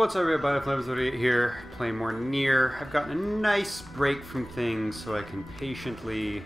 What's up everybody, Flames here, playing more NieR. I've gotten a nice break from things so I can patiently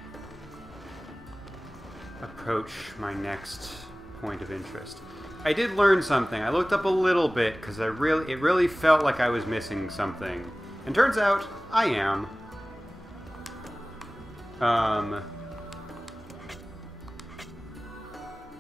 approach my next point of interest. I did learn something. I looked up a little bit because I really it really felt like I was missing something. And turns out I am. Um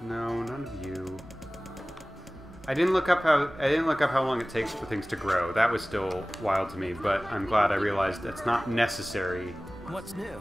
No, none of you. I didn't look up how I didn't look up how long it takes for things to grow. That was still wild to me, but I'm glad I realized that's not necessary. What's new?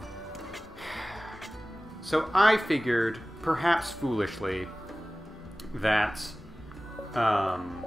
So I figured, perhaps foolishly, that um,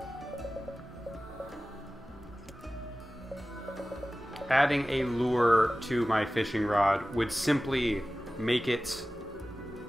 adding a lure to my fishing rod would simply make it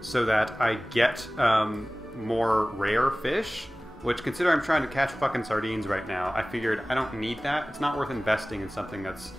so that I get um, more rare fish which, consider I'm trying to catch fucking sardines right now, I figured I don't need that. It's not worth investing in something that's,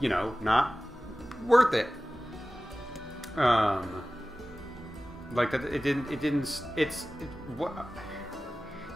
you know, not worth it. Um, like that, it didn't. It didn't. It's it, what.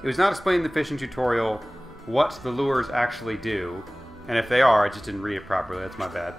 It was not explaining the fishing tutorial what the lures actually do, and if they are, I just didn't read it properly. That's my bad.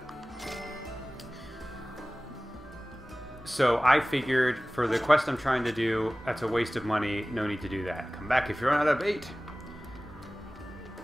So I figured for the quest I'm trying to do, that's a waste of money. No need to do that. Come back if you run out of bait.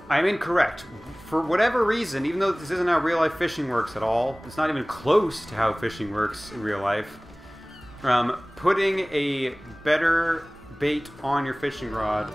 I'm incorrect. For whatever reason, even though this isn't how real life fishing works at all, it's not even close to how fishing works in real life. Um, putting a better bait on your fishing rod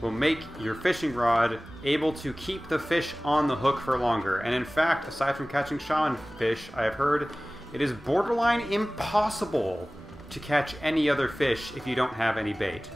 will make your fishing rod able to keep the fish on the hook for longer. And in fact, aside from catching shaman fish, I have heard it is borderline impossible to catch any other fish if you don't have any bait.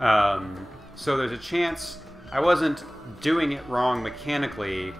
Um, so there's a chance I wasn't doing it wrong mechanically.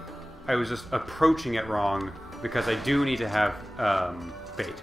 I was just approaching it wrong because I do need to have um, bait.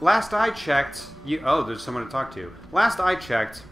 Last I checked, you oh, there's someone to talk to. Last I checked,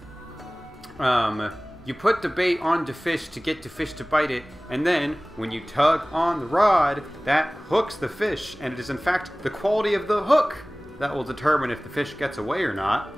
um, you put the bait on the fish to get the fish to bite it, and then when you tug on the rod, that hooks the fish, and it is in fact the quality of the hook that will determine if the fish gets away or not.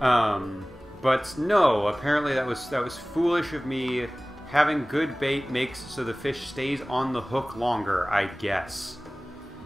Um, but no, apparently that was that was foolish of me. Having good bait makes so the fish stays on the hook longer, I guess.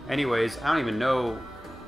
Anyways, I don't even know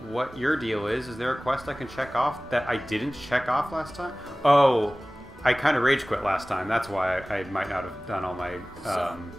what your deal is. Is there a quest I can check off that I didn't check off last time? Oh, I kind of rage quit last time. That's why I, I might not have done all my um,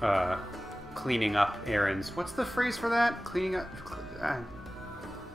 uh, cleaning up errands. What's the phrase for that? Cleaning up. Uh,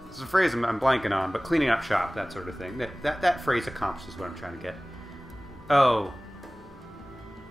it's a phrase I'm, I'm, blanking on, but cleaning up shop, that sort of thing. That, that that phrase accomplishes what I'm trying to get. Oh,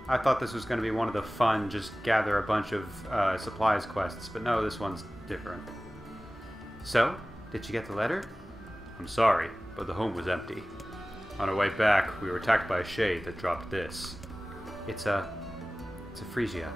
I thought this was going to be one of the fun, just gather a bunch of uh, supplies quests, but no, this one's different. So, did you get the letter? I'm sorry, but the home was empty. On our way back, we were attacked by a shade that dropped this. It's a... It's a Frisia.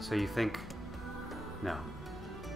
So you think... No.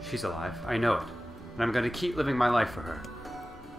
She's alive. I know it. And I'm going to keep living my life for her.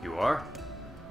You are?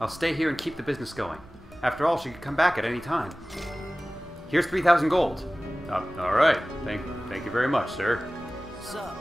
I'll stay here and keep the business going. After all, she could come back at any time. Here's 3,000 gold. Uh, all right. Thank, thank you very much, sir. Sup?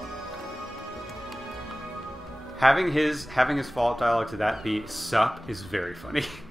Having his having his follow-up dialogue to that be "sup" is very funny.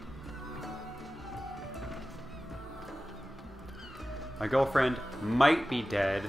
My girlfriend might be dead,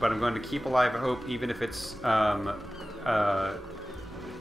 but I'm going to keep alive hope even if it's um, uh,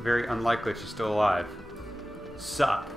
very unlikely she's still alive. Sup.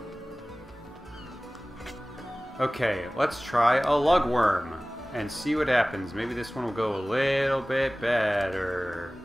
Okay, let's try a lugworm and see what happens. Maybe this one will go a little bit better.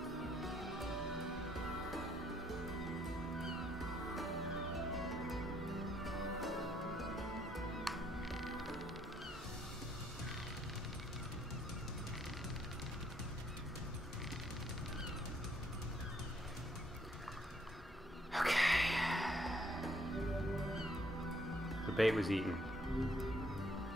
Was eaten.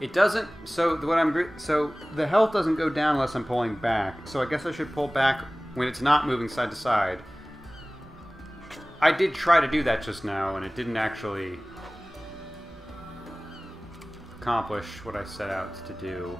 It doesn't. So what I'm so the health doesn't go down unless I'm pulling back. So I guess I should pull back when it's not moving side to side. I did try to do that just now, and it didn't actually accomplish what I set out to do.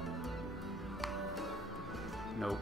Nope.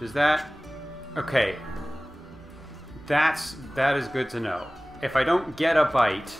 Does that? Okay. That's that is good to know. If I don't get a bite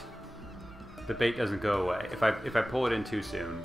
the bait doesn't go away if I if I pull it in too soon.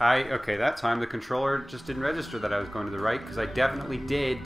I okay that time the controller just didn't register that I was going to the right because I definitely did.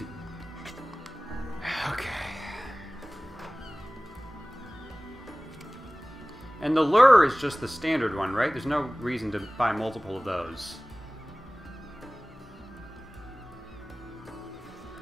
Okay. And the lure is just the standard one, right? There's no reason to buy multiple of those.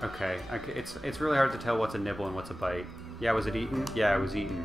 Okay, okay, it's it's really hard to tell what's a nibble and what's a bite. Yeah, was it eaten? Yeah, it was eaten.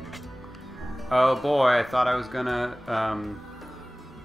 Oh boy, I thought I was gonna um,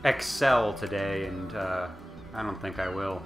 excel today, and uh, I don't think I will.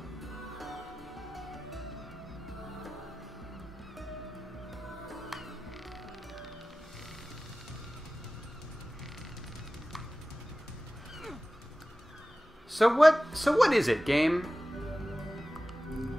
So what? So what is it, game?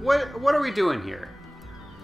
What what are we doing here?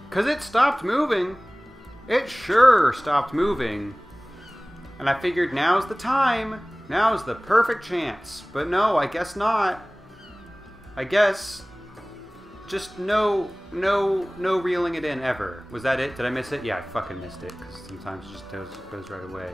Cause it stopped moving. It sure stopped moving. And I figured now's the time. Now's the perfect chance. But no, I guess not. I guess just no no no reeling it in ever. Was that it? Did I miss it? Yeah, I fucking missed it because sometimes it just goes, goes right away.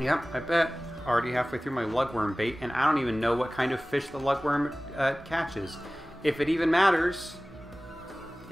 Yep, I bet already halfway through my lugworm bait, and I don't even know what kind of fish the lugworm uh, catches. If it even matters.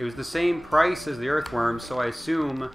It was the same price as the earthworm, so I assume...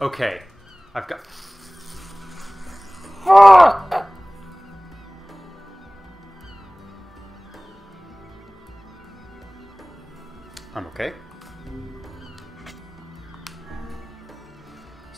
Okay. I've got... Fuck! I'm okay.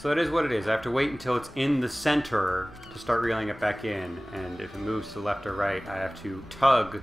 So it is what it is. I have to wait until it's in the center to start reeling it back in, and if it moves to left or right, I have to tug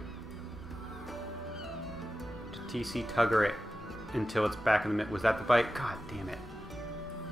to TC tugger it until it's back in the middle. Was that the bite? God damn it.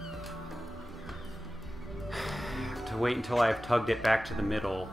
I have to wait until I have tugged it back to the middle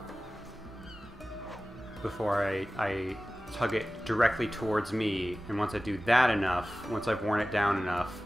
before I, I tug it directly towards me, and once I do that enough, once I've worn it down enough,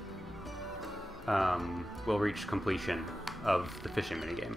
um, we'll reach completion of the fishing minigame.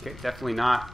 Okay, definitely not.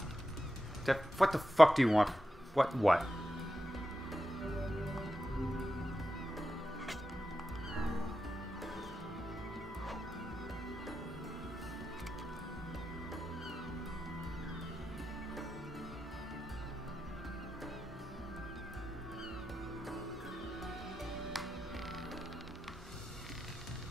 What the fuck do you want? What? What?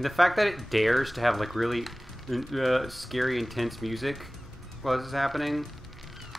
And the fact that it dares to have like really uh, scary, intense music while this is happening,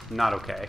not okay.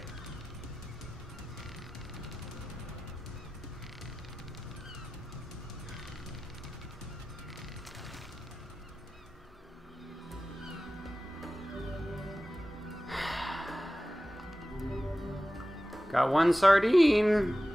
Got one sardine.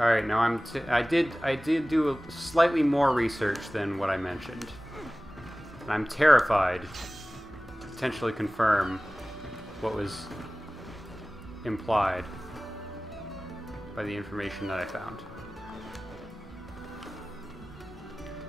All right, now I'm. T I did. I did do a slightly more research than what I mentioned. And I'm terrified to potentially confirm what was implied by the information that I found.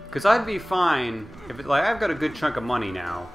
Because I'd be fine if it, like I've got a good chunk of money now.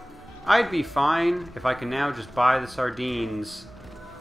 I'd be fine if I can now just buy the sardines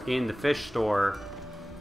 in the fish store.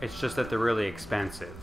It's just that they're really expensive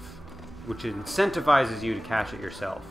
which incentivizes you to cash it yourself.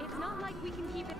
It's not like we can keep it.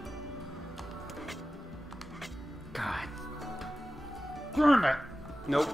God. Damn it. Nope.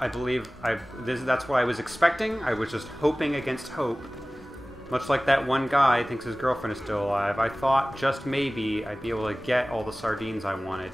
I believe I this that's what I was expecting. I was just hoping against hope. Much like that one guy thinks his girlfriend is still alive, I thought just maybe I'd be able to get all the sardines I wanted.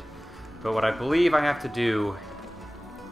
But what I believe I have to do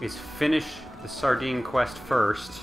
is finish the sardine quest first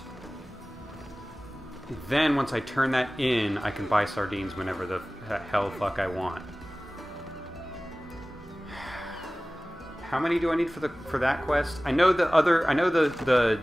then once I turn that in, I can buy sardines whenever the hell fuck I want. How many do I need for the for that quest? I know the other I know the the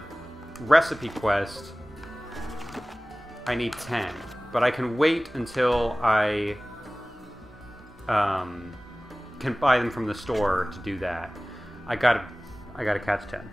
recipe quest I need 10, but I can wait until I um, can buy them from the store to do that. I gotta I gotta catch 10.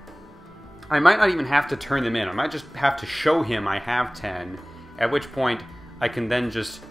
I might not even have to turn them in. I might just have to show him I have 10, at which point I can then just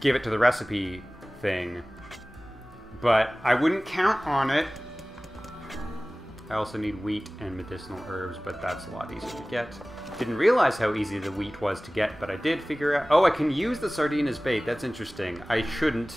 give it to the recipe thing. But I wouldn't count on it. I also need wheat and medicinal herbs, but that's a lot easier to get. Didn't realize how easy the wheat was to get, but I did figure out... Oh, I can use the sardine as bait. That's interesting. I shouldn't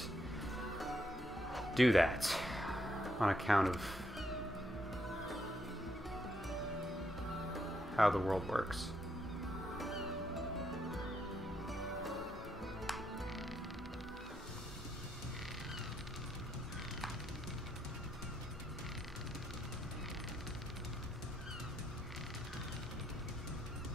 do that on account of how the world works.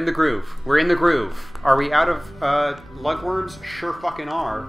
In the groove. We're in the groove. Are we out of uh, lugworms? Sure fucking are.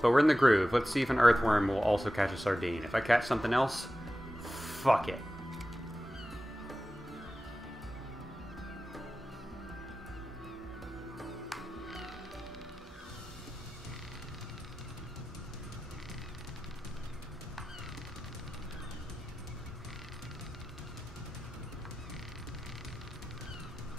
But we're in the groove. Let's see if an earthworm will also catch a sardine. If I catch something else, fuck it.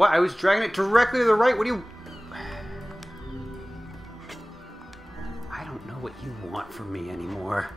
What? I was dragging it directly to the right. What do you... I don't know what you want from me anymore.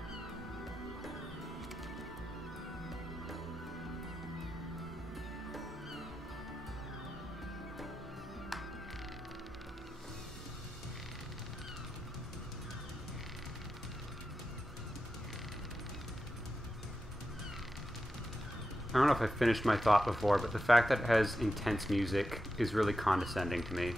Know if I finished my thought before, but the fact that it has intense music is really condescending to me.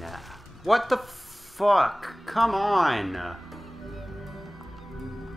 Nah. What the fuck? Come on!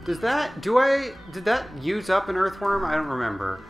Does that... Do I... Did that use up an earthworm? I don't remember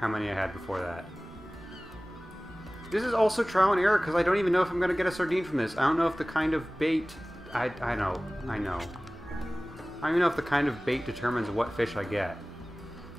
how many I had before that. This is also trial and error, because I don't even know if I'm going to get a sardine from this. I don't know if the kind of bait... I, I know. I know. I don't even know if the kind of bait determines what fish I get.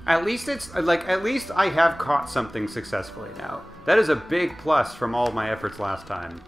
At least it's, like, at least I have caught something successfully now. That is a big plus from all my efforts last time.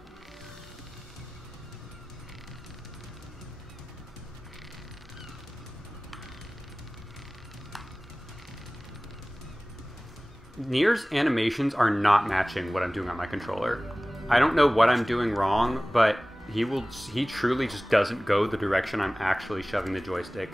Nier's animations are not matching what I'm doing on my controller. I don't know what I'm doing wrong, but he will he truly just doesn't go the direction I'm actually shoving the joystick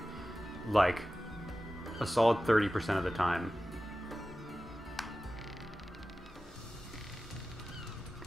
like a solid 30% of the time.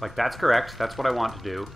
Like that's correct. That's what I want to do.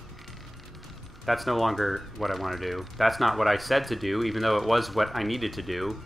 That's no longer what I want to do. That's not what I said to do, even though it was what I needed to do.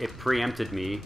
It preempted me.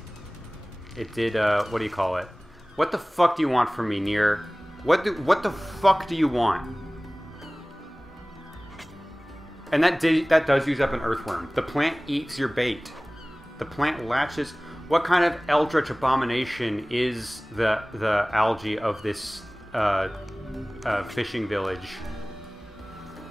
It did, uh, what do you call it? What the fuck do you want from me, Nier? What do, what the fuck do you want? And that that does use up an earthworm. The plant eats your bait. The plant latches. What kind of eldritch abomination is the the algae of this uh, uh, fishing village?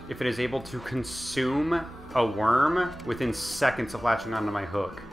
If it is able to consume a worm within seconds of latching onto my hook.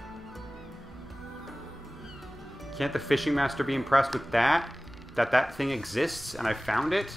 Can't the fishing master be impressed with that? That that thing exists and I found it?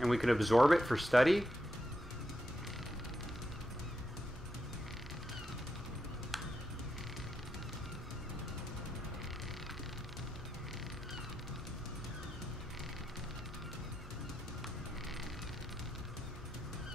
And we can absorb it for study?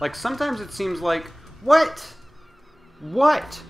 Like, sometimes it seems like, what? What?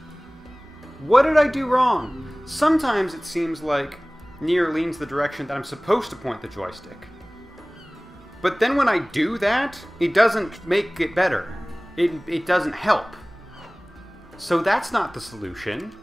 What did I do wrong? Sometimes it seems like Nier leans the direction that I'm supposed to point the joystick. But then when I do that, it doesn't make it better. It, it doesn't help. So that's not the solution.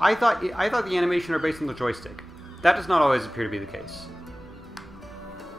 I thought I thought the animation are based on the joystick. That does not always appear to be the case.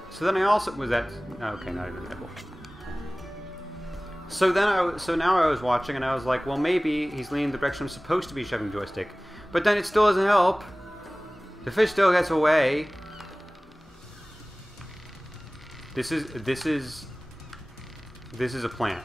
So then I also was that okay, not even example. So then I so now I was watching and I was like, well, maybe he's leaning the direction I'm supposed to be shoving joystick, but then it still doesn't help. The fish still gets away. This is this is This is a plant.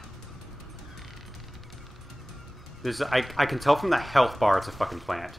This is, I, I can tell from the health bar it's a fucking plant.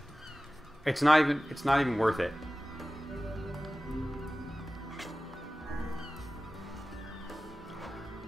It's not even it's not even worth it.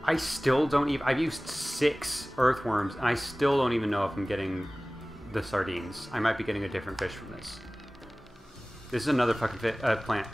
I still don't even I've used six earthworms and I still don't even know if I'm getting the sardines. I might be getting a different fish from this. This is another fucking uh, plant.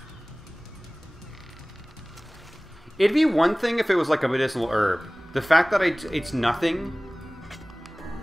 It'd be one thing if it was like a medicinal herb. The fact that I, it's nothing,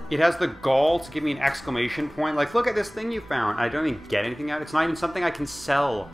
it has the gall to give me an exclamation point. Like, look at this thing you found. I don't even get anything out. It's not even something I can sell.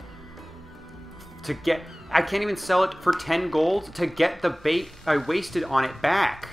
To get, I can't even sell it for 10 gold to get the bait I wasted on it back.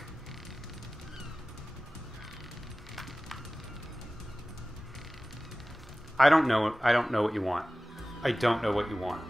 I don't know. I don't know what you want. I don't know what you want.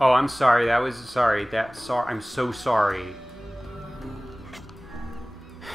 Oh, I'm sorry. That was sorry. That sorry. I'm so sorry.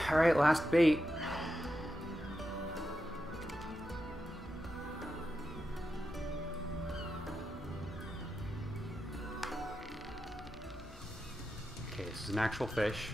All right, last bait. Okay, this is an actual fish.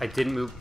I didn't move.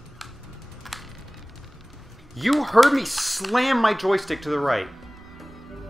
You heard me slam my joystick to the right.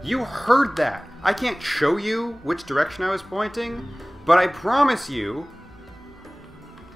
You heard that. I can't show you which direction I was pointing, but I promise you,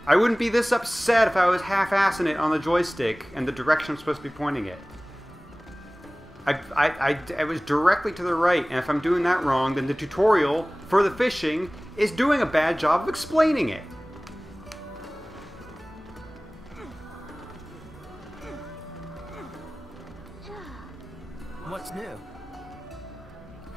I wouldn't be this upset if I was half-assing it on the joystick and the direction I'm supposed to be pointing it. I, I, I, I was directly to the right, and if I'm doing that wrong, then the tutorial for the fishing is doing a bad job of explaining it.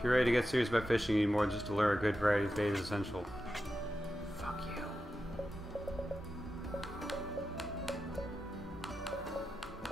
You're ready to get serious about fishing, you need more than just to lure a good variety of bait is essential. Fuck you.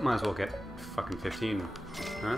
Might as well get fucking 15, huh?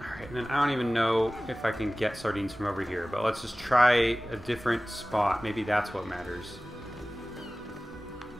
Alright, and then I don't even know if I can get sardines from over here, but let's just try a different spot. Maybe that's what matters.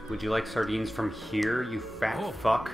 Would you like sardines from here, you fat Oh. fuck?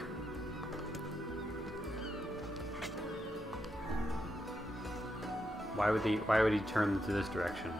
Why would he why would he turn to this direction?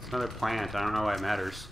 It's another plant. I don't know why it matters.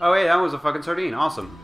Oh, wait, that was a fucking sardine. Awesome.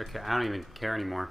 Okay, I don't even care anymore.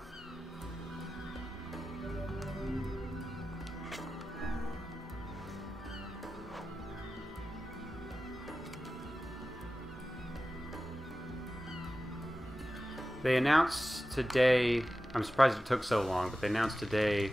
They announced today, I'm surprised it took so long, but they announced today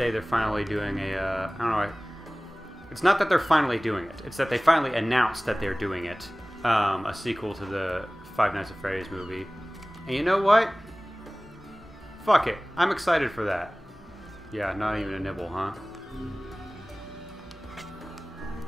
today they're finally doing a, uh, I don't know, I- it's not that they're finally doing it, it's that they finally announced that they're doing it. Um, a sequel to the Five Nights at Freddy's movie. And you know what? Fuck it. I'm excited for that. Yeah, not even a nibble, huh?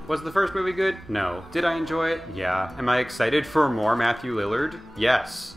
Was the first movie good? No. Did I enjoy it? Yeah. Am I excited for more Matthew Lillard? Yes.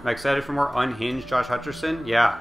Am I excited for more unhinged Josh Hutcherson? Yeah.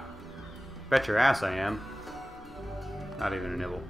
Bet your ass I am. Not even a nibble.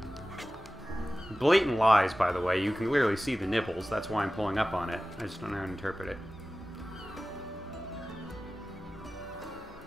Blatant lies, by the way. You can clearly see the nibbles. That's why I'm pulling up on it. I just don't know how to interpret it.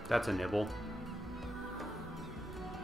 That's a nibble.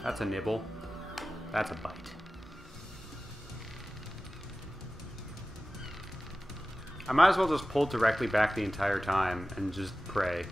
That's a nibble. That's a bite. I might as well just pull directly back the entire time and just pray.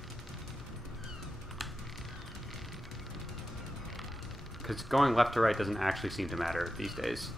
Because going left to right doesn't actually seem to matter these days.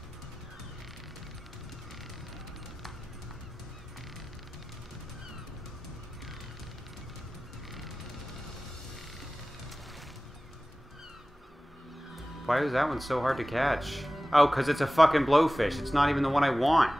Why is that one so hard to catch? Oh, because it's a fucking blowfish. It's not even the one I want.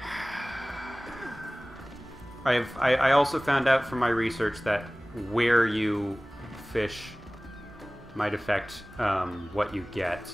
I've, I, I also found out from my research that where you fish might affect um, what you get.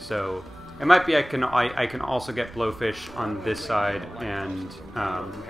So it might be I can I, I can also get blowfish on this side and um,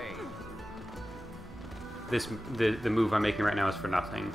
this the the move I'm making right now is for nothing.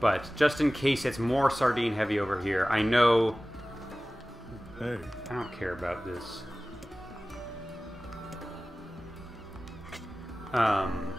But just in case it's more sardine heavy over here, I know Hey. I don't care about this. Um,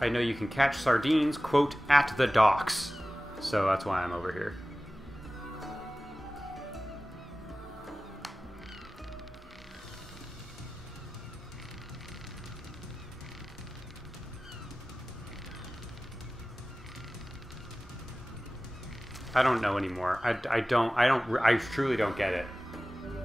I know you can catch sardines, quote, at the docks. So that's why I'm over here. I don't know anymore. I, I don't I don't I truly don't get it.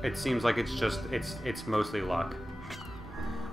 It seems like it's just it's it's mostly luck.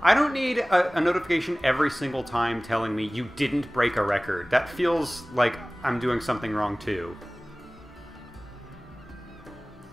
I don't need a, a, notification every single time telling me you didn't break a record. That feels like I'm doing something wrong too.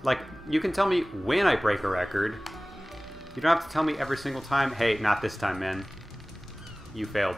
Like, you can tell me when I break a record. You don't have to tell me every single time, hey, not this time, man. You failed.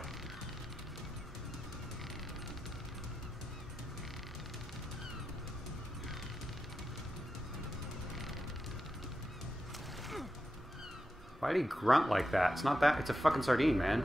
Why'd he grunt like that? It's not that. It's a fucking sardine, man.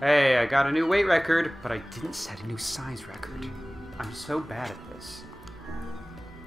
Hey, I got a new weight record, but I didn't set a new size record. I'm so bad at this.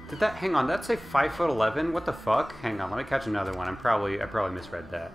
Did that? Hang on. Did that say five foot eleven? What the fuck? Hang on. Let me catch another one. I'm probably I probably misread that.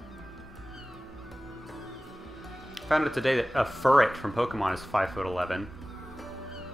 Found out today that a furret from Pokemon is five foot eleven.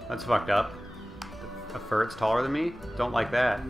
That's fucked up. A furret's taller than me? Don't like that.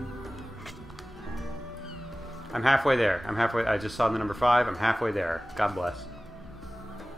I'm halfway there. I'm halfway. I just saw the number five. I'm halfway there. God bless.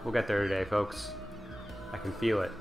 We'll get there today, folks. I can feel it.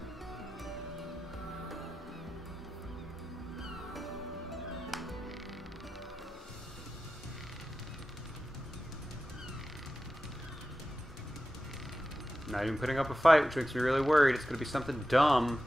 Not even putting up a fight, which makes me really worried. It's going to be something dumb.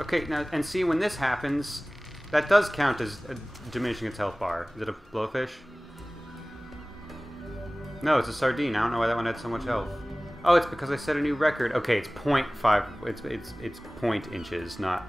Okay, now, and see, when this happens, that does count as diminishing its health bar. Is it a blowfish? No, it's a sardine. I don't know why that one had so much health. Oh, it's because I set a new record. Okay, it's 0.5. It's it's it's point inches, not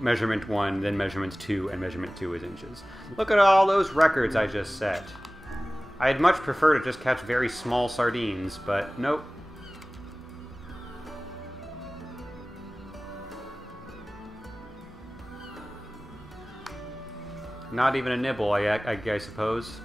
measurement one, then measurement two, and measurement two is inches. Look at all those records I just set. I'd much prefer to just catch very small sardines, but nope. Not even a nibble, I, I, I suppose.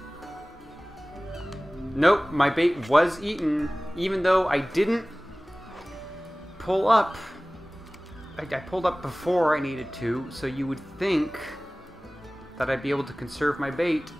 Nope, my bait was eaten, even though I didn't pull up. I, I pulled up before I needed to, so you would think that I'd be able to conserve my bait.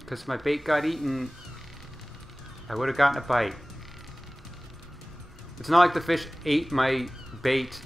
Because my bait got eaten, I would have gotten a bite. It's not like the fish ate my bait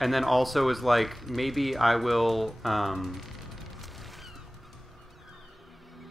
and then also is like maybe I will um,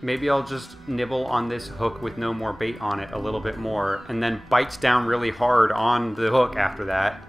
maybe I'll just nibble on this hook with no more bait on it a little bit more and then bites down really hard on the hook after that.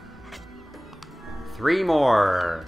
Three more.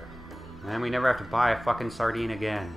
And we never have to buy a fucking sardine again.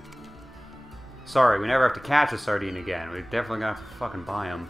Sorry we never have to catch a sardine again. We're definitely gonna have to fucking buy them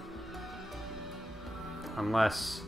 unless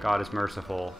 God is merciful,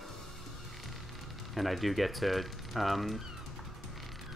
and I do get to um,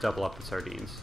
double up the sardines.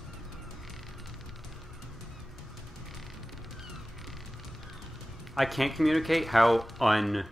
I can't communicate how unintuitive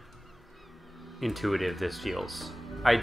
this feels. I,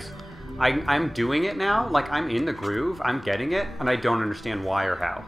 I, I'm doing it now, like I'm in the groove, I'm getting it, and I don't understand why or how.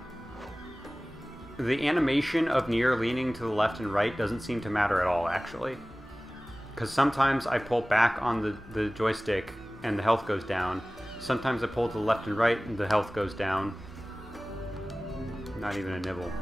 The animation of Nier leaning to the left and right doesn't seem to matter at all, actually because sometimes I pull back on the, the joystick and the health goes down, Sometimes I pull to the left and right and the health goes down. Not even a nibble.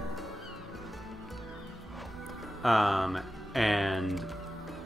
Um, and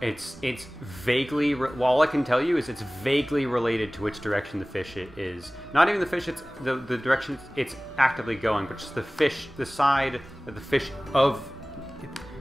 it's it's vaguely well, all I can tell you is it's vaguely related to which direction the fish is. Not even the fish it's the the direction it's actively going, but just the fish, the side that the fish of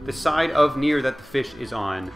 the side of Nier that the fish is on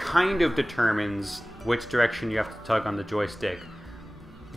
kind of determines which direction you have to tug on the joystick.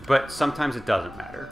But sometimes it doesn't matter.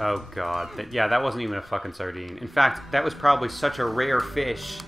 Oh god. Yeah, that wasn't even a fucking sardine. In fact, that was probably such a rare fish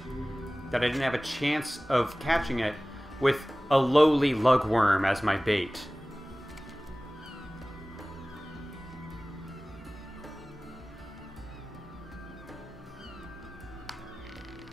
that I didn't have a chance of catching it with a lowly lugworm as my bait.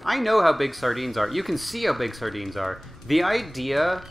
I know how big sardines are. You can see how big sardines are. The idea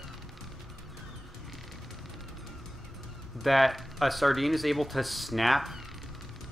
that a sardine is able to snap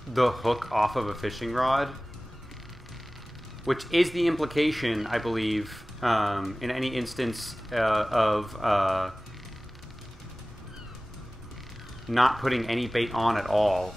the hook off of a fishing rod, which is the implication, I believe, um, in any instance uh, of uh, not putting any bait on at all.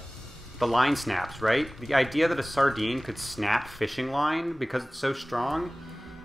The line snaps, right? The idea that a sardine could snap fishing line because it's so strong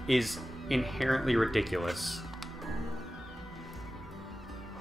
is inherently ridiculous.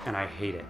And I hate it.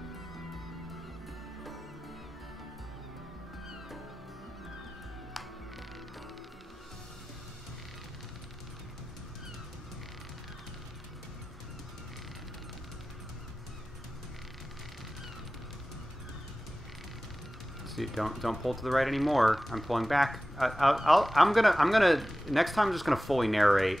See, don't don't pull to the right anymore. I'm pulling back. I, I'm gonna I'm gonna next time I'm just gonna fully narrate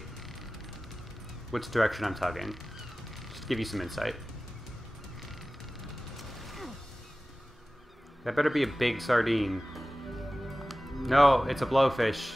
which direction I'm tugging. Just to give you some insight. That better be a big sardine. No, it's a blowfish.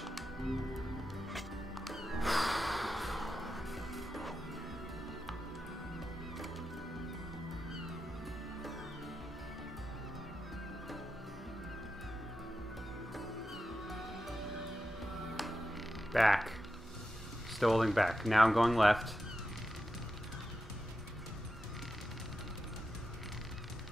Back. Now I'm going left.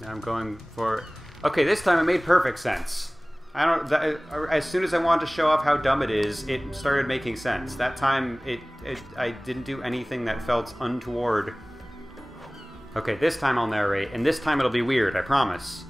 Now I'm going for... Okay, this time it made perfect sense. I don't... That, as soon as I wanted to show off how dumb it is, it started making sense. That time, it, it I didn't do anything that felt untoward. Okay, this time I'll narrate, and this time it'll be weird, I promise.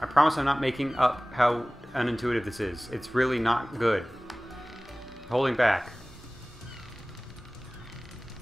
I promise I'm not making up how unintuitive this is. It's really not good. Holding back.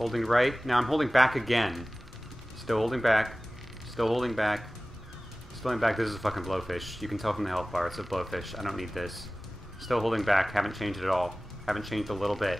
Holding right. Now I'm holding back again. Still holding back. Still holding back. Still holding back. This is a fucking blowfish. You can tell from the health bar. It's a blowfish. I don't need this. Still holding back. Haven't changed it at all. Haven't changed a little bit.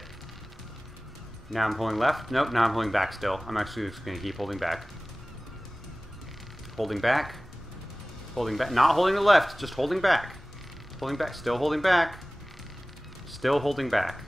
Now I'm pulling left. Nope, now I'm holding back still. I'm actually just going to keep holding back. Holding back. Holding back. Not holding the left, just holding back. Holding back. Still holding back. Still holding back.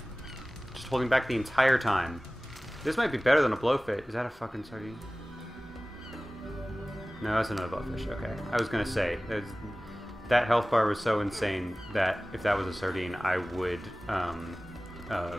Just holding back the entire time. This might be better than a blowfish. Is that a fucking sardine? No, that's another blowfish. Okay. I was going to say, that health bar was so insane that if that was a sardine, I would um, uh,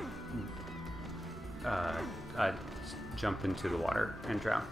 uh, uh, jump into the water and drown.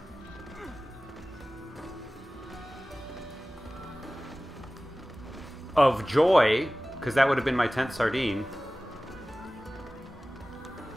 Of joy, because that would have been my 10th sardine.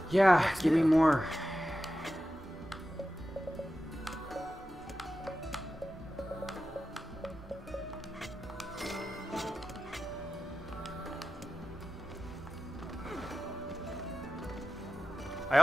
Yeah, give me more.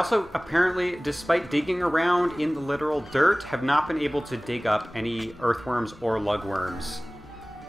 Also, apparently, despite digging around in the literal dirt, have not been able to dig up any earthworms or lugworms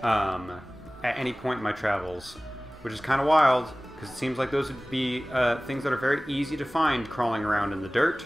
um, at any point in my travels, which is kind of wild, because it seems like those would be uh, things that are very easy to find crawling around in the dirt.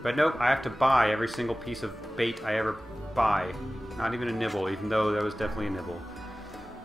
But nope, I have to buy every single piece of bait I ever buy. Not even a nibble, even though that was definitely a nibble.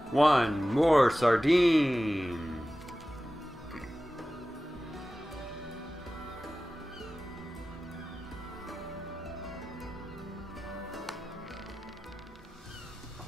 One more sardine!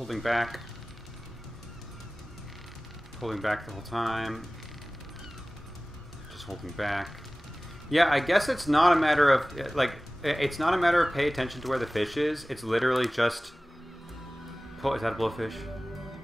Holding back. Holding back the whole time. Just holding back. Yeah, I guess it's not a matter of like it's not a matter of pay attention to where the fish is. It's literally just pull. Is that a blowfish?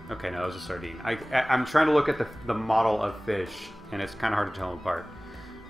Okay, no, it was a sardine. I, I am trying to look at the the model of fish, and it's kind of hard to tell them apart.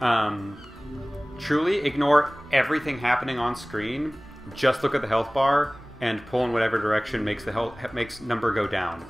Um, truly, ignore everything happening on screen. Just look at the health bar and pull in whatever direction makes the health makes number go down.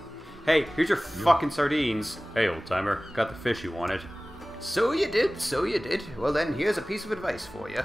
Hey, here's your fucking sardines. Hey, old timer, got the fish you wanted. So you did, so you did. Well then, here's a piece of advice for you.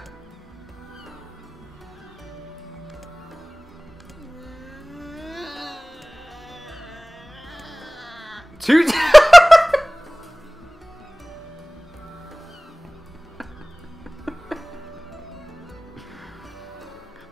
Two.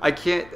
I can't.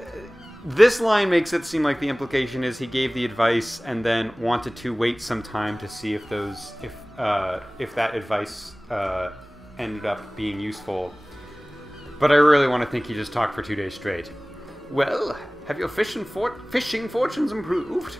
This line makes it seem like the implication is he gave the advice and then wanted to wait some time to see if those if uh, if that advice uh, ended up being useful. But I really want to think he just talked for two days straight. Well, have your fishing, for fishing fortunes improved?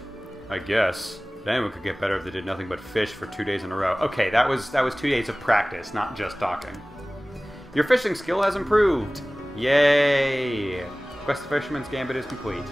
I guess. Anyone could get better if they did nothing but fish for two days in a row. Okay, that was that was two days of practice, not just talking. Your fishing skill has improved. Yay! Quest of Fisherman's Gambit is complete.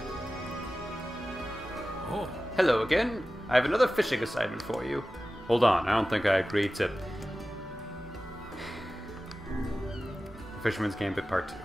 Oh. Hello again. I have another fishing assignment for you. Hold on, I don't think I agreed to... Fisherman's Gambit Part 2.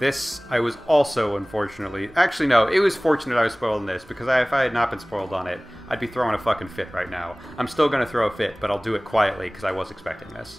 This, I was also, unfortunately... Actually, no, it was fortunate I was spoiled on this, because I, if I had not been spoiled on it, I'd be throwing a fucking fit right now. I'm still going to throw a fit, but I'll do it quietly, because I was expecting this.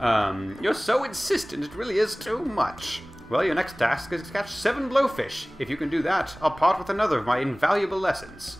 Um, You're so insistent, it really is too much. Well, your next task is to catch seven blowfish. If you can do that, I'll part with another of my invaluable lessons.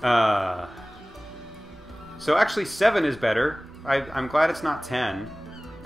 Uh, so actually, seven is better. I, I'm glad it's not ten.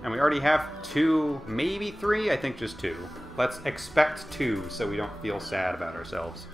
And we already have two, maybe three? I think just two. Let's expect two so we don't feel sad about ourselves.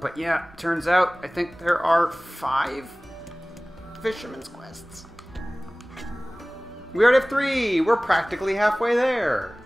But yeah, turns out I think there are five Fisherman's Quests. We already have three! We're practically halfway there!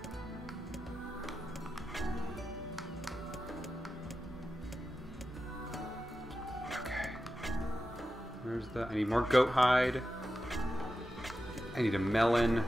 Okay. There's the... I need more goat hide. I need a melon.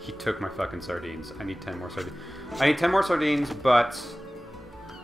He took my fucking sardines. I need 10 more sardines. I need 10 more sardines, but...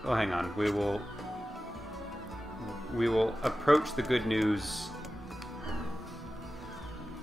Oh, hang on. We will... We will approach the good news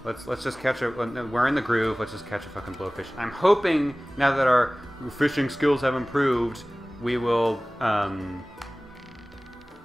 Let's let's just catch a. We're in the groove. Let's just catch a fucking blowfish. I'm hoping now that our fishing skills have improved, we will um,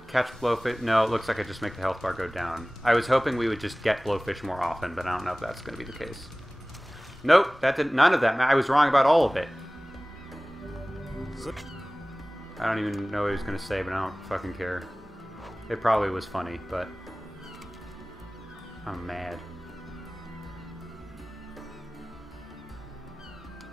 catch blowfish. No, it looks like I just make the health bar go down. I was hoping we would just get blowfish more often, but I don't know if that's going to be the case. Nope, that did none of that. I was wrong about all of it. I don't even know what he was going to say, but I don't fucking care. It probably was funny, but I'm mad.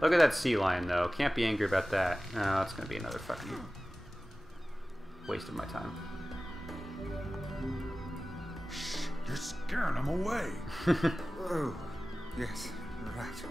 Look at that sea lion, though. Can't be angry about that. No, it's gonna be another fucking waste of my time. Shh, you're scaring them away. oh, yes, right.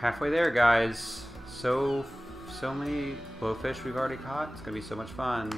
Halfway there, guys. So, so many blowfish we've already caught. It's gonna be so much fun.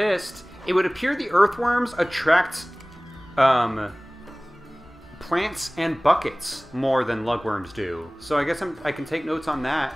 Pissed. It would appear the earthworms attract um, plants and buckets more than lugworms do. So I guess I'm, I can take notes on that.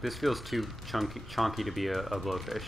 This feels too chunky, chonky to be a, a blowfish.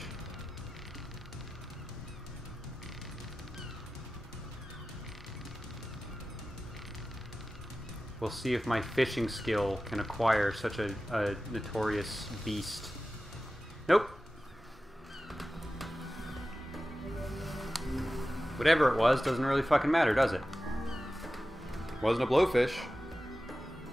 We'll see if my fishing skill can acquire such a, a notorious beast. Nope. Whatever it was doesn't really fucking matter, does it? Wasn't a blowfish.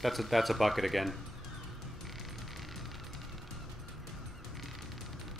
That's a, that's a bucket again.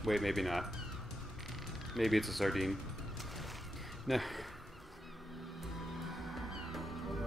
Wait, maybe not. Maybe it's a sardine. No.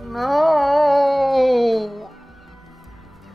No.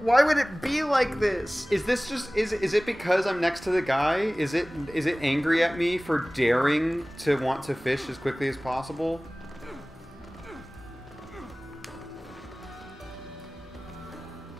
Why would it be like this? Is this just is is it because I'm next to the guy? Is it is it angry at me for daring to want to fish as quickly as possible?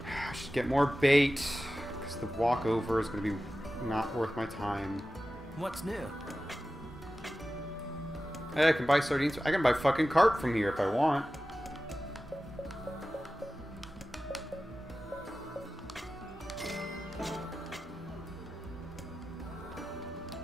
I should get more bait because the walkover is going to be not worth my time. What's new? Hey, I can buy sardines. I can buy fucking carp from here if I want.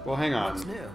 Well, hang on. What's new?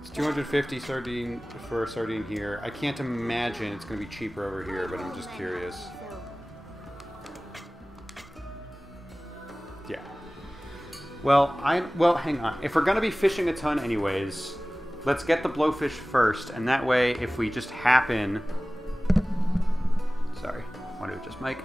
It's 250 sardine for a sardine here. I can't imagine it's going to be cheaper over here, but I'm just curious. Well, I well, hang on. If we're going to be fishing a ton anyways, let's get the blowfish first, and that way if we just happen Sorry, want to adjust mic.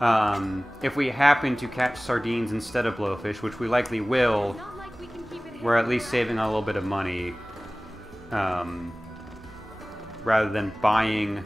Um, if we happen to catch sardines instead of blowfish, which we likely will, like we can keep it we're at least saving a little bit of money um, rather than buying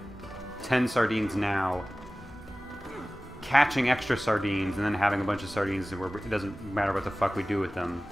10 sardines now catching extra sardines and then having a bunch of sardines where it doesn't matter what the fuck we do with them.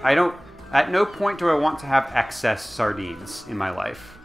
I don't at no point do i want to have excess sardines in my life.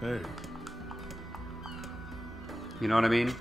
Hey, you know what i mean